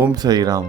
ஓம் சாய்ராம்.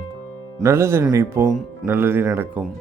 நல்லது நினைப்போம் நல்லது நடக்கும்.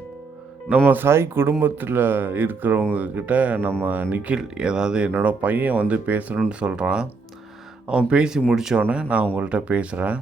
நம்ம சாய் குடும்பத்தில் இருக்கிறவங்க கிட்ட நம்ம நிக்கில் ஏதாவது என்னோடய பையன் வந்து பேசணும்னு சொல்கிறான் அவன் பேசி முடித்தோடனே நான் உங்கள்கிட்ட பேசுகிறேன்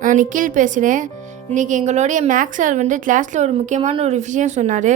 நான் நிக்கில் பேசுகிறேன் இன்றைக்கி எங்களுடைய மேக்ஸ் சார் வந்து கிளாஸில் ஒரு முக்கியமான ஒரு விஷயம் சொன்னார்.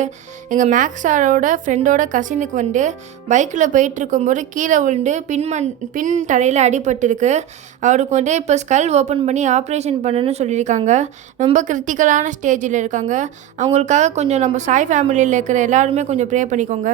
எங்கள் மேக்ஸ் சாரோட ஃப்ரெண்டோட கசினுக்கு வந்து பைக்கில் போயிட்டு இருக்கும்போது கீழே விழுந்து பின் மண் பின் தலையில் அடிபட்டிருக்கு. அவருக்கு வந்து இப்போ ஸ்கல் ஓப்பன் பண்ணி ஆப்ரேஷன் பண்ணணும்னு சொல்லியிருக்காங்க. ரொம்ப கிரிட்டிக்கலான ஸ்டேஜில் இருக்காங்க. அவங்களுக்காக கொஞ்சம் நம்ம சாய் ஃபேமிலியில் இருக்கிற எல்லாருமே கொஞ்சம் ப்ரே பண்ணிக்கோங்க.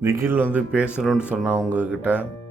நிகில் வந்து பேசுகிறோன்னு சொன்னான் அவங்கக்கிட்ட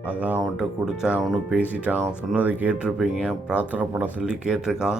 அதான் அவன்கிட்ட கொடுத்தேன். அவனும் பேசிட்டான். அவன் சொன்னதை கேட்டிருப்பீங்க. பிரார்த்தனை பண்ண சொல்லி கேட்டிருக்கான்.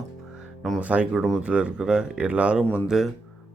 நம்ம சாய் குடும்பத்தில் இருக்கிற எல்லாரும் வந்து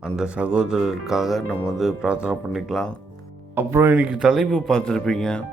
அந்த சகோதரருக்காக நம்ம வந்து பிரார்த்தனை பண்ணிக்கலாம். அப்புறம் இன்னைக்கு தலைப்பு பார்த்துருப்பீங்க.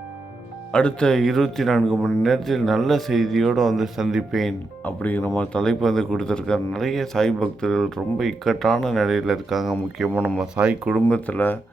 அடுத்த இருபத்தி நான்கு மணி நேரத்தில் நல்ல செய்தியோடு வந்து சந்திப்பேன் அப்படிங்கிற மாதிரி தலைப்பு வந்து கொடுத்துருக்காரு. நிறைய சாய் பக்தர்கள் ரொம்ப இக்கட்டான நிலையில் இருக்காங்க. முக்கியமாக நம்ம சாய் குடும்பத்தில்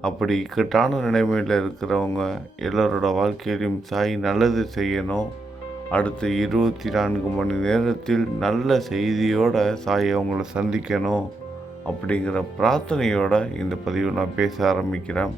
அப்படி இக்கட்டான நிலைமையில் இருக்கிறவங்க எல்லாரோட வாழ்க்கையிலையும் சாய் நல்லது செய்யணும். அடுத்த இருபத்தி நான்கு மணி நேரத்தில் நல்ல செய்தியோட சாய் அவங்கள சந்திக்கணும் அப்படிங்கிற பிரார்த்தனையோட இந்த பதிவை நான் பேச ஆரம்பிக்கிறேன்.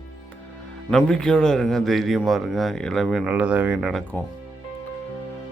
நம்பிக்கையோடு இருங்க தைரியமாக இருங்க. எல்லாமே நல்லதாகவே நடக்கும்.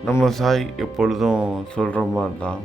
நம்ம சாய் எப்பொழுதும் சொல்கிற மாதிரி தான்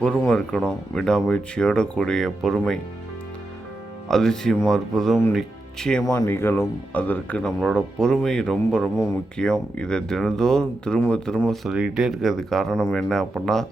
பொறுமை இருக்கணும். விடாமுயற்சியோட கூடிய பொறுமை. அதிசயம் அற்புதம் நிச்சயமாக நிகழும். அதற்கு நம்மளோட பொறுமை ரொம்ப ரொம்ப முக்கியம். இதை தினந்தோறும் திரும்ப திரும்ப சொல்லிக்கிட்டே இருக்கிறது காரணம் என்ன அப்படின்னா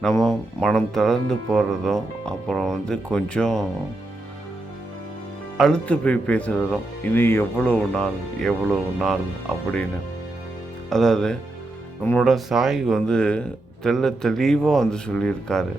நம்ம மனம் தளர்ந்து போகிறதும் அப்புறம் வந்து கொஞ்சம் அழுத்து போய் பேசுகிறதும் இது எவ்வளவு நாள் எவ்வளவு நாள் அப்படின்னு. அதாவது நம்மளோட சாய் வந்து தெள்ள தெளிவாக வந்து சொல்லியிருக்காரு.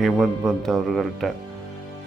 ஹேமந்த் பந்த் அவர்கள்ட்ட.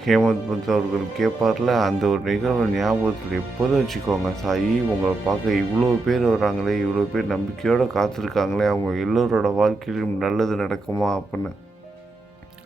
ஹேமந்த் பந்த் அவர்கள் கேட்பார்ல அந்த ஒரு நிகழ்வு ஞாபகத்தில் எப்போதும் வச்சுக்கோங்க. சாயி உங்களை பார்க்க இவ்வளோ பேர் வராங்களே இவ்வளோ பேர் நம்பிக்கையோடு காத்திருக்காங்களே அவங்க எல்லோரோட வாழ்க்கையிலும் நல்லது நடக்குமா அப்படின்னு.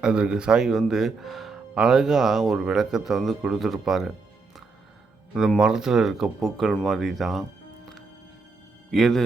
அதற்கு சாய் வந்து அழகாக ஒரு விளக்கத்தை வந்து கொடுத்துருப்பாரு. இந்த மரத்தில் இருக்க பூக்கள் மாதிரி தான் எது?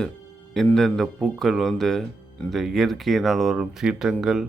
எந்தெந்த பூக்கள் வந்து இந்த இயற்கையினால் வரும் சீற்றங்கள்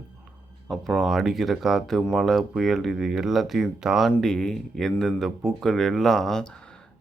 அப்புறம் அடிக்கிற காற்று மழை புயல் இது எல்லாத்தையும் தாண்டி எந்தெந்த பூக்கள் எல்லாம்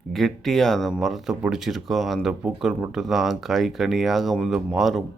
கெட்டியாக அந்த மரத்தை பிடிச்சிருக்கோ அந்த பூக்கள் மட்டும்தான் காய் கனியாக வந்து மாறும்.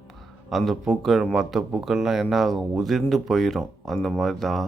அந்த பூக்கள் மற்ற பூக்கள்லாம் என்ன ஆகும் உதிர்ந்து போயிடும் அந்த மாதிரி தான்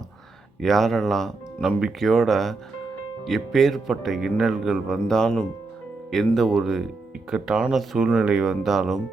யாரெல்லாம் நம்பிக்கையோட எப்பேற்பட்ட இன்னல்கள் வந்தாலும் எந்த ஒரு இக்கட்டான சூழ்நிலை வந்தாலும்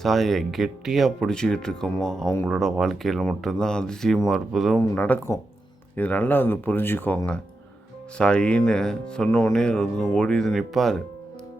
சாயை கெட்டியாக பிடிச்சிக்கிட்டு இருக்கோமோ அவங்களோட வாழ்க்கையில் மட்டும்தான் அதிசயமாக இருப்பதும் நடக்கும். இது நல்லா வந்து புரிஞ்சுக்கோங்க. சாயின்னு சொன்னோடனே வந்து ஓடிது நிற்பார்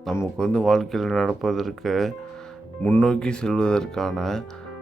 நமக்கு வந்து வாழ்க்கையில் நடப்பதற்கு முன்னோக்கி செல்வதற்கான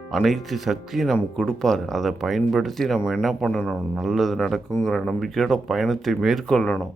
அனைத்து சக்தியும் நமக்கு கொடுப்பாரு. அதை பயன்படுத்தி நம்ம என்ன பண்ணணும்? நல்லது நடக்குங்கிற நம்பிக்கையோட பயணத்தை மேற்கொள்ளணும்.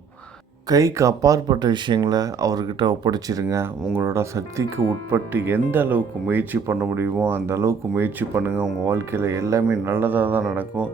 கைக்கு அப்பாற்பட்ட விஷயங்களை அவர்கிட்ட ஒப்படைச்சிருங்க. உங்களோட சக்திக்கு உட்பட்டு எந்த அளவுக்கு முயற்சி பண்ண முடியுமோ அந்த அளவுக்கு முயற்சி பண்ணுங்கள் உங்கள் வாழ்க்கையில் எல்லாமே நல்லதாக தான் நடக்கும்.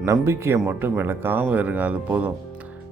நம்பிக்கையை மட்டும் இழக்காமல் இருங்க. அது போதும்.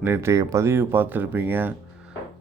நேற்றைய பதிவு பார்த்துருப்பீங்க.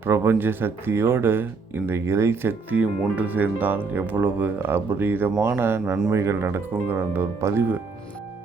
பிரபஞ்ச சக்தியோடு இந்த இறை சக்தியும் ஒன்று சேர்ந்தால் எவ்வளவு அபரீதமான நன்மைகள் நடக்குங்கிற அந்த ஒரு பதிவு.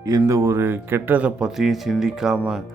இந்த ஒரு கெட்டதை பற்றியும் சிந்திக்காமல்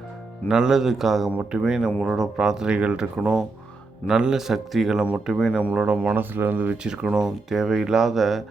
நல்லதுக்காக மட்டுமே நம்மளோட பிரார்த்தனைகள் இருக்கணும். நல்ல சக்திகளை மட்டுமே நம்மளோட மனசில் இருந்து வச்சுருக்கணும். தேவையில்லாத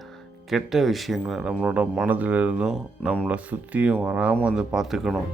கெட்ட விஷயங்களை நம்மளோட மனதில் இருந்தும் நம்மளை சுற்றியும் வராமல் வந்து பார்த்துக்கணும்.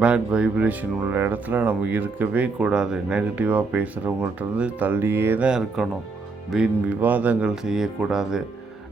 பேட் வைப்ரேஷன் உள்ள இடத்துல நம்ம இருக்கவே கூடாது. நெகட்டிவாக பேசுகிறவங்கள்ட்ட இருந்து தள்ளியே தான் இருக்கணும். வீண் விவாதங்கள் செய்யக்கூடாது.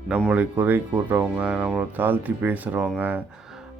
நம்மளை குறை கூட்டுறவங்க நம்மளை தாழ்த்தி பேசுகிறவங்க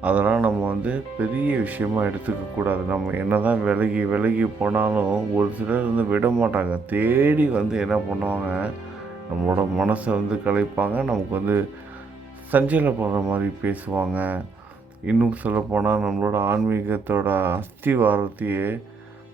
அதெல்லாம் நம்ம வந்து பெரிய விஷயமா எடுத்துக்கக்கூடாது நம்ம என்ன தான் விலகி விலகி போனாலும் ஒரு சிலர் வந்து விட மாட்டாங்க. தேடி வந்து என்ன பண்ணுவாங்க? நம்மளோட மனசை வந்து கலைப்பாங்க. நமக்கு வந்து சஞ்சலப்படுற மாதிரி பேசுவாங்க. இன்னும் சொல்லப்போனால் நம்மளோட ஆன்மீகத்தோட அஸ்திவாரத்தையே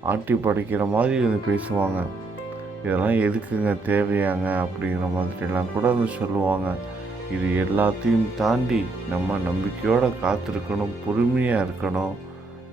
ஆட்டி படைக்கிற மாதிரி வந்து பேசுவாங்க. இதெல்லாம் எதுக்குங்க தேவையாங்க? அப்படிங்கிற மாதிரிலாம் கூட வந்து சொல்லுவாங்க. இது எல்லாத்தையும் தாண்டி நம்ம நம்பிக்கையோடு காத்திருக்கணும் பொறுமையாக இருக்கணும்.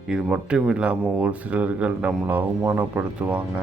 இது மட்டும் இல்லாமல் ஒரு சிலர்கள் நம்மளை அவமானப்படுத்துவாங்க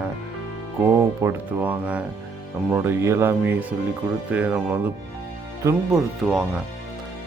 கோவப்படுத்துவாங்க நம்மளோட இயலாமையை சொல்லி கொடுத்து நம்மளை வந்து துன்புறுத்துவாங்க.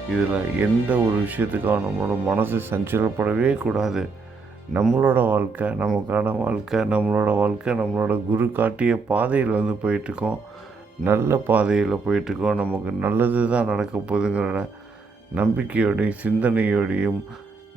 இதில் எந்த ஒரு விஷயத்துக்காக நம்மளோட மனசு சஞ்சலப்படவே கூடாது. நம்மளோட வாழ்க்கை நமக்கான வாழ்க்கை நம்மளோட வாழ்க்கை நம்மளோட குரு காட்டிய பாதையில் வந்து போயிட்டுருக்கோம் நல்ல பாதையில் போயிட்டுருக்கோம். நமக்கு நல்லது தான் நடக்க போகுதுங்கிற நம்பிக்கையோடையும் சிந்தனையோடையும்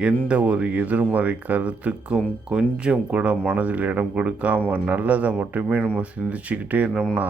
எந்த ஒரு எதிர்மறை கருத்துக்கும் கொஞ்சம் கூட மனதில் இடம் கொடுக்காம நல்லதை மட்டுமே நம்ம சிந்திச்சுக்கிட்டே இருந்தோம்னா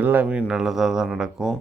எல்லாமே நல்லதாக தான் நடக்கும்.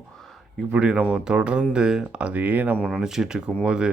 இப்படி நம்ம தொடர்ந்து அதையே நம்ம நினச்சிட்டு இருக்கும்போது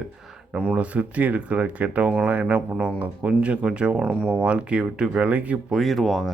நம்மளை சுற்றி இருக்கிற கெட்டவங்களாம் என்ன பண்ணுவாங்க? கொஞ்சம் கொஞ்சம் நம்ம வாழ்க்கையை விட்டு விலகி போயிடுவாங்க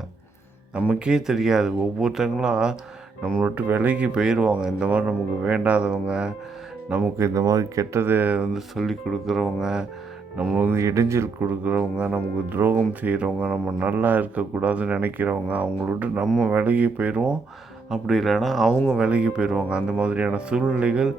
நமக்கே தெரியாது. ஒவ்வொருத்தங்களாக நம்மளை விட்டு விலகி போயிடுவாங்க. இந்த மாதிரி நமக்கு வேண்டாதவங்க நமக்கு இந்த மாதிரி கெட்டதை வந்து சொல்லி கொடுக்குறவங்க நம்ம வந்து இடைஞ்சல் கொடுக்குறவங்க நமக்கு துரோகம் செய்கிறவங்க நம்ம நல்லா இருக்கக்கூடாதுன்னு நினைக்கிறவங்க அவங்கள விட்டு நம்ம விலகி போயிடுவோம். அப்படி இல்லைன்னா அவங்க விலகி போயிடுவாங்க. அந்த மாதிரியான சூழ்நிலைகள்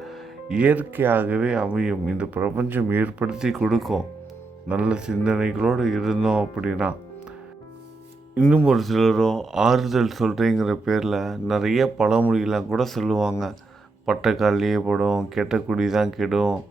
இயற்கையாகவே அமையும். இந்த பிரபஞ்சம் ஏற்படுத்தி கொடுக்கும். நல்ல சிந்தனைகளோடு இருந்தோம் அப்படின்னா. இன்னும் ஒரு சிலரும் ஆறுதல் சொல்கிறேங்கிற பேரில் நிறைய பழமொழிகளாம் கூட சொல்லுவாங்க. பட்டைக்கால்லையே படும் கெட்ட குடி தான் கெடும்.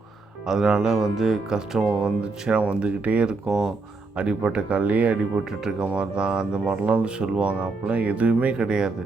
அதனால் வந்து கஷ்டம் வந்துச்சுன்னா வந்துக்கிட்டே இருக்கும். அடிப்பட்ட கால்லையே அடிபட்டுட்ருக்க மாதிரி தான் அந்த மாதிரிலாம் சொல்லுவாங்க. அப்போல்லாம் எதுவுமே கிடையாது.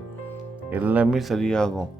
எல்லாமே சரியாகும்.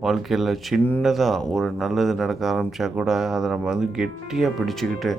வாழ்க்கையில் சின்னதாக ஒரு நல்லது நடக்க ஆரம்பித்தா கூட அதை நம்ம வந்து கெட்டியாக பிடிச்சிக்கிட்டு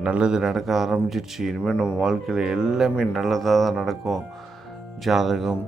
நல்லது நடக்க ஆரம்பிச்சிருச்சு. இனிமேல் நம்ம வாழ்க்கையில் எல்லாமே நல்லதாக தான் நடக்கும். ஜாதகம்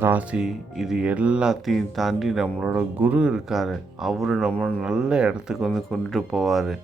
ராசி இது எல்லாத்தையும் தாண்டி நம்மளோட குரு இருக்கார். அவர் நம்மளை நல்ல இடத்துக்கு வந்து கொண்டுட்டு போவார்.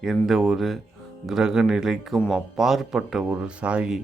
எந்த ஒரு கிரக நிலைக்கும் அப்பாற்பட்ட ஒரு சாயி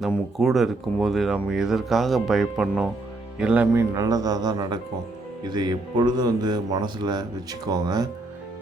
நம்ம கூட இருக்கும்போது நம்ம எதற்காக பயப்படணும்? எல்லாமே நல்லதாக தான் நடக்கும். இதை எப்பொழுதும் வந்து மனசில் வச்சுக்கோங்க.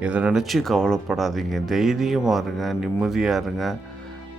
இதை நினச்சி கவலைப்படாதீங்க. தைரியமாக இருங்க நிம்மதியாக இருங்க.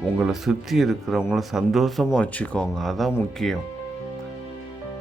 உங்களை சுற்றி இருக்கிறவங்கள சந்தோஷமாக வச்சுக்கோங்க. அதான் முக்கியம்.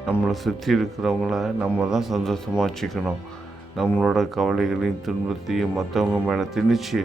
நம்மளை சுற்றி இருக்கிறவங்கள நம்ம தான் சந்தோஷமாக வச்சுக்கணும். நம்மளோட கவலைகளையும் துன்பத்தையும் மற்றவங்க மேலே திணிச்சு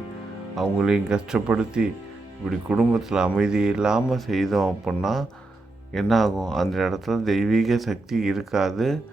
அவங்களையும் கஷ்டப்படுத்தி இப்படி குடும்பத்தில் அமைதி இல்லாமல் செய்தோம் அப்படின்னா என்ன ஆகும் அந்த இடத்துல தெய்வீக சக்தி இருக்காது.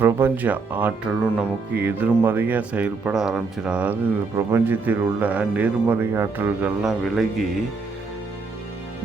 பிரபஞ்ச ஆற்றலும் நமக்கு எதிர்மறையாக செயல்பட ஆரம்பிச்சிடும். அதாவது இந்த பிரபஞ்சத்தில் உள்ள நேர்மறை ஆற்றல்கள்லாம் விலகி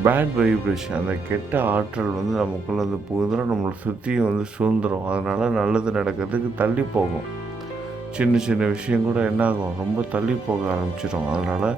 பேட் வைப்ரேஷன் அந்த கெட்ட ஆற்றல் வந்து நமக்குள்ளே வந்து புகுந்துடும் நம்மளை சுற்றியும் வந்து சூழ்ந்துடும் அதனால் நல்லது நடக்கிறதுக்கு தள்ளி போகும். சின்ன சின்ன விஷயம் கூட என்னாகும்? ரொம்ப தள்ளி போக ஆரம்பிச்சிடும் அதனால்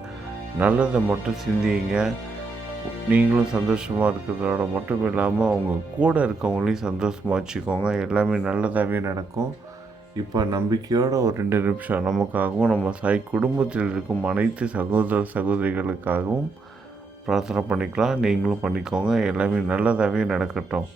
நல்லதை மட்டும் சிந்திங்க. நீங்களும் சந்தோஷமாக இருக்கிறதோட மட்டும் இல்லாமல் அவங்க கூட இருக்கவங்களையும் சந்தோஷமாக வச்சுக்கோங்க. எல்லாமே நல்லதாகவே நடக்கும். இப்போ நம்பிக்கையோடு ஒரு ரெண்டு நிமிஷம் நமக்காகவும் நம்ம சாய் குடும்பத்தில் இருக்கும் அனைத்து சகோதர சகோதரிகளுக்காகவும் பிரார்த்தனை பண்ணிக்கலாம். நீங்களும் பண்ணிக்கோங்க. எல்லாமே நல்லதாகவே நடக்கட்டும்.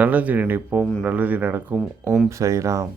நல்லது நினைப்போம். நல்லது நடக்கும். ஓம் சைராம்